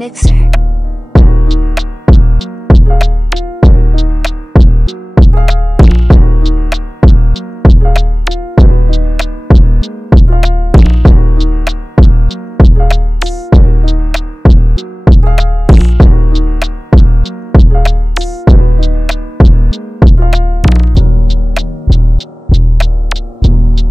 mixer.